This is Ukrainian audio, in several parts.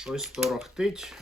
Щось торохтить.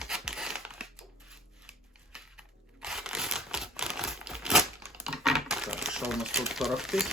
Так, що у нас тут торохтить?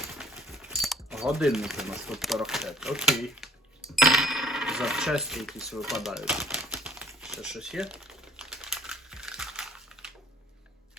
Годинники у нас тут торохтять. Окей. Запчасті якісь випадають. Ще щось є?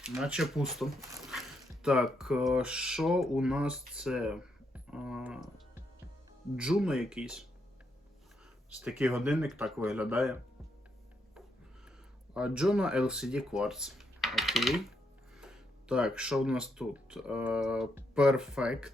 Наче пусто. Так, е, що у нас це? Джуно якийсь. Ось такий годинник так виглядає. Juno LCD Quartz. Окей. Так, що у нас тут? Е, Perfect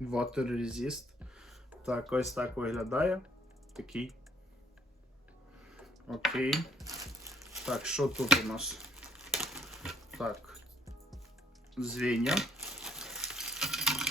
Water Resist. Так, ось так виглядає. Такий. Окей. Так, що тут у нас? Так. Звіння.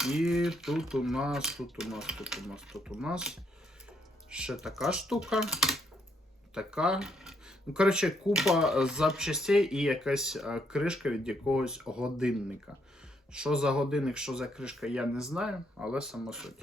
І тут у нас, тут у нас, тут у нас, тут у нас. Ще така штука. Така. Ну, коротше, купа запчастей і якась е, кришка від якогось годинника. Що за годинник, що за кришка, я не знаю, але сама суть.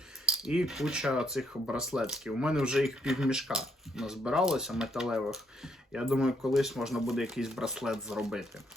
І куча цих браслетів. У мене вже їх півмішка назбиралося металевих. Я думаю, колись можна буде якийсь браслет зробити.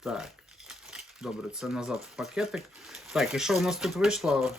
Так. Добре, це назад в пакетик. Так, і що у нас тут вийшло?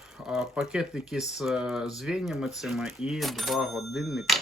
Пакетики з е, звіннями цими і два годинника.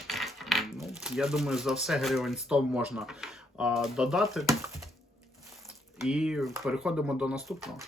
Ну, я думаю, за все гривень 100 можна а, додати. І переходимо до наступного.